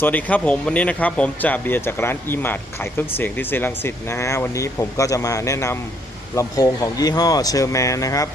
สวัสดีครับผมวันนี้นะครับผมจ่าเบียร์จากร้าน e m a r t ขายเครื่องเสียงที่เซรังสิตนะฮะวันนี้ผมก็จะมาแนะนำลำโพงของยี่ห้อเชอร์แมนนะครับ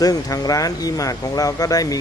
ซึ่งทางร้าน e m a r t ของเราก็ได้มี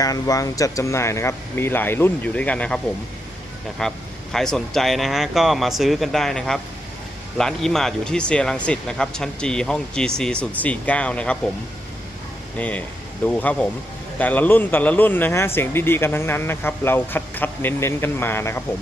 การวางจัดจำหน่ายนะครับ มีหลายรุ่นอยู่ด้วยกันนะครับผมนะครับใครสนใจนะฮะก็มาซื้อกันได้นะครับ ร้าน e m a r t อยู่ที่เซรังสิตนะครับชั้น G ห้อง GC 049 นะครับผมนี่ดูครับผม แต่ละรุ่นแต่ละรุ่นนะฮะเสียงดีๆกันทั้งนั้นนะครับ เราคัดคัดเน้นเน้นๆกันมานะครับผม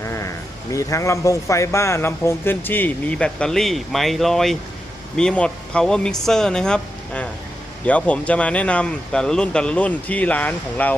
อ่ามีทั้งลำโพงไฟบ้านลำโพงเคลื่อนที่มีแบตเตอรี่ไมค์ลอย มีหมด power mixer นะครับอ่าเดี๋ยวผมจะมาแนะนำแต่ละรุ่นแต่ละรุ่นที่ร้านของเรา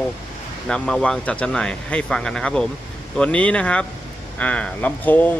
นำมาวางจัดจำหน่ายให้ฟังกันนะครับผม ตัวนี้นะครับอ่าลำโพง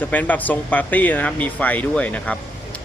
จะเป็นแบบทรงปาร์ตี้นะครับมีไฟด้วยนะครับ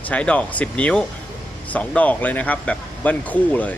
ใช้ดอก 10 นิ้ว 2 ดอกเลยนะครับ แบบเบิ้ลคู่เลย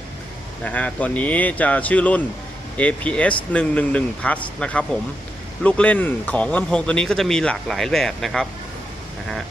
นะฮะตัวนี้จะชื่อรุ่น APS 111 Plus นะครับผมลูกเล่นของลำโพงตัวนี้ก็จะมีหลากหลายแบบนะครับนะฮะ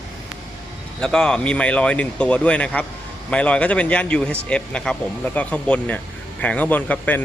แล้วก็มีไมลอย1ตัวด้วยนะครับ ไมลอยก็จะเป็นย่าน UHF นะครับผมแล้วก็ข้างบนเนี่ยแผงข้างบนก็เป็น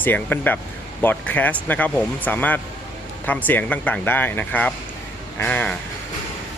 เสียงเป็นแบบบอดแคสต์นะครับผมสามารถทำเสียงต่างๆได้นะครับอ่า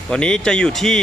ตัวนี้จะอยู่ที่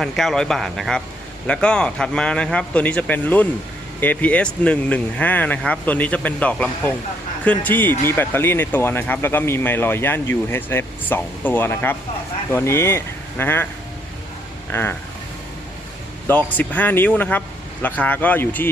9,900 บาทนะครับ แล้วก็ถัดมานะครับตัวนี้จะเป็นรุ่น APS 115 นะครับ ตัวนี้จะเป็นดอกลำโพงเคลื่อนที่มีแบตเตอรี่ในตัวนะครับ แล้วก็มีไมลอยย่าน UHF 2 ตัวนะครับ ตัวนี้นะฮะอ่าดอก 15 นิ้วนะครับ ราคาก็อยู่ที่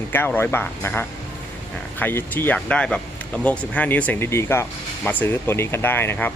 7,900 บาทนะฮะใครที่อยากได้แบบลำโพง 15 นิ้วเสียงดีๆ ก็มาซื้อตัวนี้กันได้นะครับ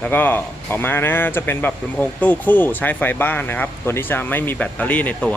แล้วก็ต่อมานะจะเป็นแบบลำโพงตู้คู่ใช้ไฟบ้านนะครับ ตัวนี้จะไม่มีแบตเตอรี่ในตัว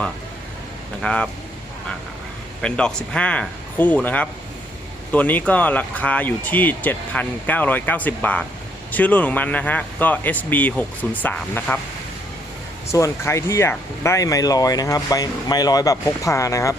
นะครับ เป็นดอก 15 คู่นะครับ ตัวนี้ก็ราคาอยู่ที่ 7,990 บาท ชื่อรุ่นของมันนะฮะ ก็ SB 603นะครับ ส่วนใครที่อยากได้ไมลอยนะครับไมลอยแบบพกพานะครับ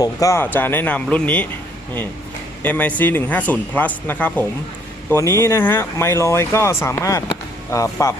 ผมก็จะแนะนำรุ่นนี้นี่ MIC 150 plus นะครับผม ตัวนี้นะฮะไมลอยก็สามารถปรับ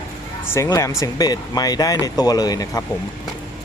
เสียงแหลมเสียงเบสไมค์ได้ในตัวเลยนะครับผม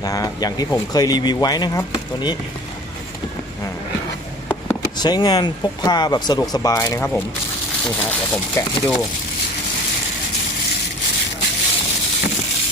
นะฮะอย่างที่ผมเคยรีวิวไว้นะครับ ตัวนี้ ใช้งานพกพาแบบสะดวกสบายนะครับผม นี่ฮะเดี๋ยวผมแกะให้ดู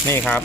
นี่ครับ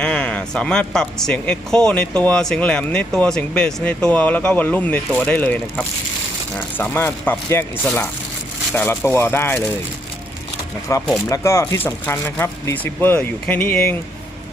อ่าสามารถปรับเสียงเอ็กโคในตัวเสียงแหลมในตัวเสียงเบสในตัวแล้วก็วอลลุ่มในตัวได้เลยนะครับอ่าสามารถปรับแยกอิสระแต่ละตัวได้เลยนะครับผมแล้วก็ที่สำคัญนะครับรีเซิเวอร์อยู่แค่นี้เอง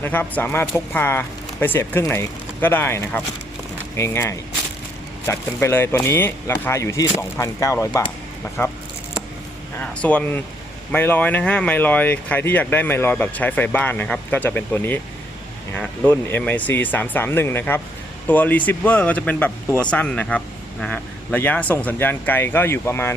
นะครับ สามารถพกพาไปเสียบเครื่องไหนก็ได้นะครับ ง่ายๆ จัดกันไปเลยตัวนี้ราคาอยู่ที่ 2,900 บาทนะครับอ่าส่วนไมลอยนะฮะไมลอยใครที่อยากได้ไมลอยแบบใช้ไฟบ้านนะครับ ก็จะเป็นตัวนี้นะฮะรุ่น MIC 331 นะครับ ตัว receiver ก็จะเป็นแบบตัวสั้นนะครับนะฮะระยะส่งสัญญาณไกลก็อยู่ประมาณ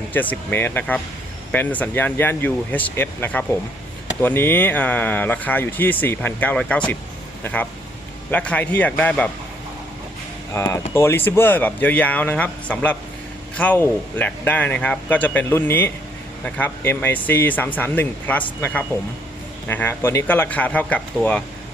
60-70 เมตรนะครับ เป็นสัญญาณย่าน UHF นะครับผม ตัวนี้อ่าราคาอยู่ที่ 4,990 นะครับ และใครที่อยากได้แบบ ตัว receiver แบบยาวๆนะครับสำหรับเข้าแหลกได้นะครับ ก็จะเป็นรุ่นนี้นะครับ MIC 331 plus นะครับผมนะฮะตัวนี้ก็ราคาเท่ากับตัว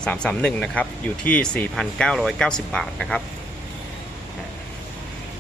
331 นะครับ อยู่ที่ 4,990 บาทนะครับ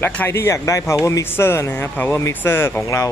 และใครที่อยากได้ power mixer นะฮะ power mixer ของเรา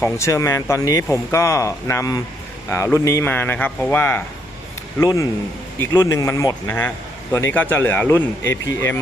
ของเชอร์แมนตอนนี้ผมก็นำรุ่นนี้มานะครับ เพราะว่ารุ่นอีกรุ่นหนึ่งมันหมดนะฮะ ตัวนี้ก็จะเหลือรุ่น APM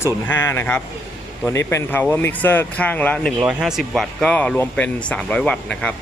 005 นะครับ ตัวนี้เป็น power mixer ข้างละ 150 วัตต์ ก็รวมเป็น 300 วัตต์นะครับ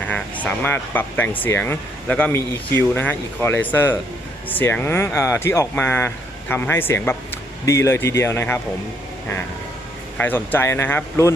นะฮะสามารถปรับแต่งเสียงแล้วก็มี EQ นะฮะ equalizer เสียงอ่อที่ออกมาทำให้เสียงแบบดีเลยทีเดียวนะครับผมอ่าใครสนใจนะครับ รุ่น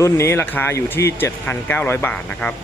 รุ่นนี้ราคาอยู่ที่ 7,900 บาทนะครับ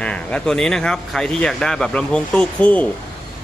อ่าและตัวนี้นะครับใครที่อยากได้แบบลำโพงตู้คู่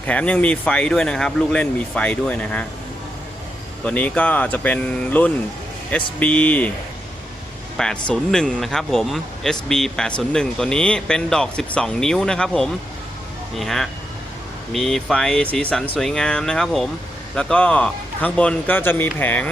แถมยังมีไฟด้วยนะครับ ลูกเล่นมีไฟด้วยนะฮะ ตัวนี้ก็จะเป็นรุ่น SB 801 นะครับผม SB 801 ตัวนี้เป็นดอก 12 นิ้วนะครับผม นี่ฮะ มีไฟสีสันสวยงามนะครับผม แล้วก็ข้างบนก็จะมีแผง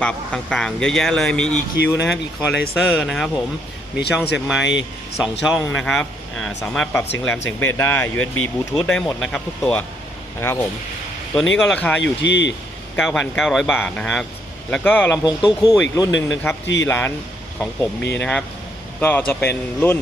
ปรับต่างๆ เยอะแยะเลยมี EQ นะครับ Equalizer นะครับผม มีช่องเสียบไมค์2ช่องนะครับ สามารถปรับเสียงแหลมเสียงเบสได้ USB Bluetooth ได้หมดนะครับทุกตัวนะครับผม ตัวนี้ก็ราคาอยู่ที่ 9,900 บาทนะครับ แล้วก็ลำโพงตู้คู่อีกรุ่นหนึ่งนะครับที่ร้านของผมมีนะครับ ก็จะเป็นรุ่น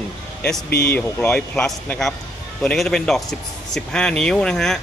SB 600 plus นะครับ ตัวนี้ก็จะเป็นดอก 10 15 นิ้วนะฮะ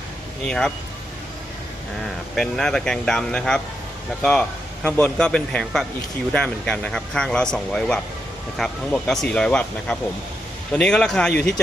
นี่ครับ อ่า เป็นหน้าตะแกรงดำนะครับ แล้วก็ข้างบนก็เป็นแผงปรับ EQ ได้เหมือนกันนะครับ ข้างละ200 วัตต์นะครับ ทั้งหมดก็ 400 วัตต์นะครับผม ตัวนี้ก็ราคาอยู่ที่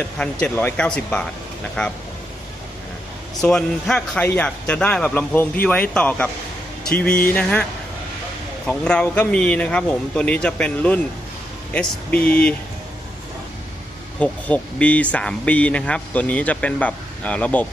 7,790 บาทนะครับ ส่วนถ้าใครอยากจะได้แบบลำโพงที่ไว้ต่อกับทีวีนะฮะ ของเราก็มีนะครับผม ตัวนี้จะเป็นรุ่น SB 66B 3B นะครับ ตัวนี้จะเป็นแบบเอ่อระบบ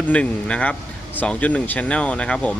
2.1 นะครับ 2.1 Channel นะครับผม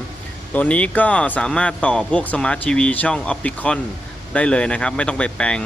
ตัวนี้ก็สามารถต่อพวก Smart TV ช่อง Opticon ได้เลยนะครับ ไม่ต้องไปแปลง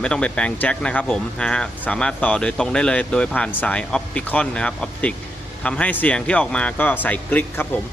ไม่ต้องไปแปลงแจ็คนะครับผมนะฮะสามารถต่อโดยตรงได้เลยโดยผ่านสาย Opticon นนะครับ Optic ทำให้เสียงที่ออกมาก็ใส่กลิกครับผม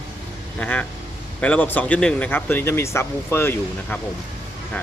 นะฮะเป็นระบบ 2.1 นะครับ ตัวนี้จะมีซับวูเฟอร์อยู่นะครับผม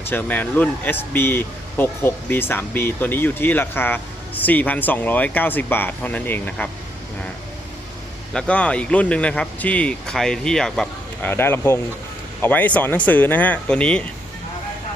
เชอร์แมนรุ่น SB 66B 3B ตัวนี้อยู่ที่ราคา 4,290 บาทเท่านั้นเองนะครับนะฮะแล้วก็อีกรุ่นหนึ่งนะครับที่ใครที่อยากแบบได้ลำโพงเอาไว้สอนหนังสือนะฮะตัวนี้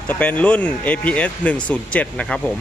จะเป็นรุ่น APS 107 นะครับผม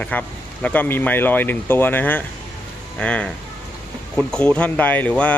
นะครับแล้วก็มีไมลอยหนึ่งตัวนะฮะอ่าคุณครูท่านใดหรือว่า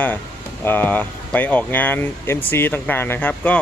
เอ่อไปออกงาน MC ต่างๆนะครับ ก็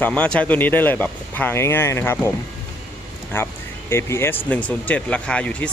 สามารถใช้ตัวนี้ได้เลยแบบพกพาง่ายๆนะครับผมนะครับ APS 107 ราคาอยู่ที่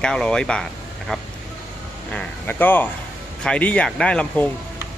2,900 บาทนะครับอ่าแล้วก็ใครที่อยากได้ลำโพง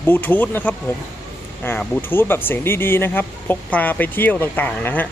บลูทูธนะครับผมอ่าบลูทูธแบบเสียงดีๆนะครับ พกพาไปเที่ยวต่างๆนะฮะ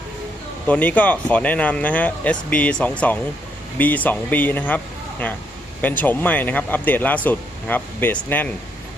ตัวนี้ก็ขอแนะนำนะฮะ SB 2 2 B 2 B นะครับอ่าเป็นโฉมใหม่นะครับ อัปเดตล่าสุดนะครับเบสแน่น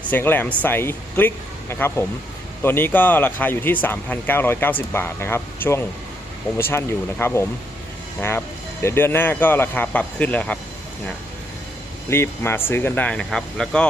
เสียงแหลมใสกริกนะครับผมตัวนี้ก็ราคาอยู่ที่ 3,990 บาทนะครับ ช่วงโปรโมชั่นอยู่นะครับผมนะครับเดี๋ยวเดือนหน้าก็ราคาปรับขึ้นแล้วครับนะรีบมาซื้อกันได้นะครับ แล้วก็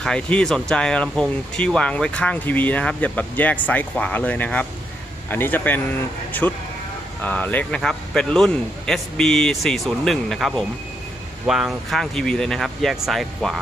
ใครที่สนใจลำโพงที่วางไว้ข้างทีวีนะครับ อย่าแบบแยกซ้ายขวาเลยนะครับ อันนี้จะเป็นชุด เล็กนะครับ เป็นรุ่น SB 401นะครับผม วางข้างทีวีเลยนะครับ แยกซ้ายขวา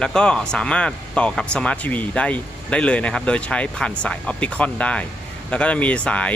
แล้วก็สามารถต่อกับสมาร์ททีวีได้ได้เลยนะครับ โดยใช้ผ่านสายออปติคอนได้ แล้วก็จะมีสาย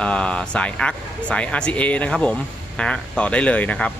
อ่อสายอักสาย RCA นะครับผมฮะต่อได้เลยนะครับ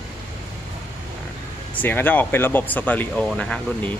เสียงก็จะออกเป็นระบบสเตอริโอนะฮะรุ่นนี้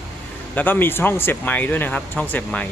แล้วก็มีช่องเสียบไม้ด้วยนะครับ ช่องเสียบไม้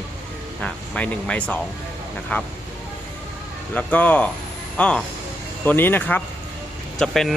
นะไม้หนึ่งไม้สองนะครับ แล้วก็ อ้อตัวนี้นะครับจะเป็น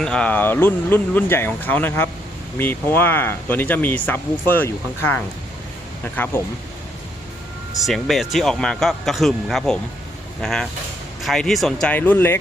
รุ่นรุ่นรุ่นใหญ่ของเขานะครับ มีเพราะว่าตัวนี้จะมีซับวูเฟอร์อยู่ข้างๆนะครับผมเสียงเบสที่ออกมาก็กระหึ่มครับผมนะฮะใครที่สนใจรุ่นเล็ก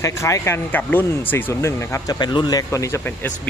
คล้ายๆกันกับรุ่น 401 นะครับ จะเป็นรุ่นเล็กตัวนี้จะเป็น SB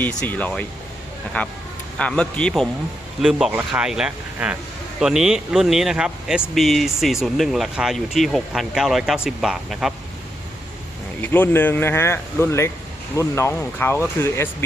400 นะครับอ่าเมื่อกี้ผมลืมบอกราคาอีกแล้วอ่าตัวนี้รุ่นนี้นะครับ SB 401 ราคาอยู่ที่ 6,990 บาทนะครับ อีกรุ่นหนึ่งนะฮะ รุ่นเล็กรุ่นน้องของเขาก็คือ SB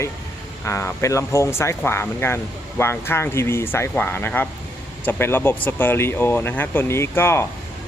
400อ่าเป็นลำโพงซ้ายขวาเหมือนกัน วางข้างทีวีซ้ายขวานะครับ จะเป็นระบบสเตอริโอนะฮะ ตัวนี้ก็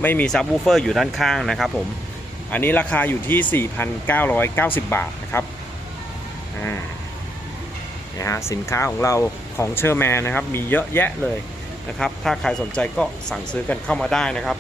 ไม่มีซับวูเฟอร์อยู่ด้านข้างนะครับผม อันนี้ราคาอยู่ที่ 4,990 บาทนะครับอ่าเนี่ยฮะสินค้าของเราของเชอร์แมนนะครับ มีเยอะแยะเลยนะครับ ถ้าใครสนใจก็สั่งซื้อกันเข้ามาได้นะครับ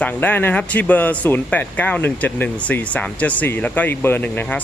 สั่งได้นะครับที่เบอร์ 0891714374 แล้วก็อีกเบอร์หนึ่งนะครับ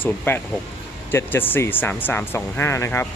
0867743325 นะครับ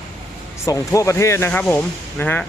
ส่งทั่วประเทศนะครับผมนะฮะ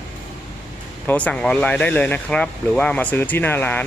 โทรสั่งออนไลน์ได้เลยนะครับ หรือว่ามาซื้อที่หน้าร้าน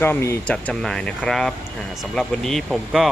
ก็มีจัดจำหน่ายนะครับสำหรับวันนี้ผมก็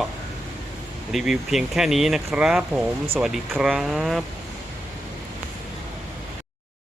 รีวิวเพียงแค่นี้นะครับผม สวัสดีครับ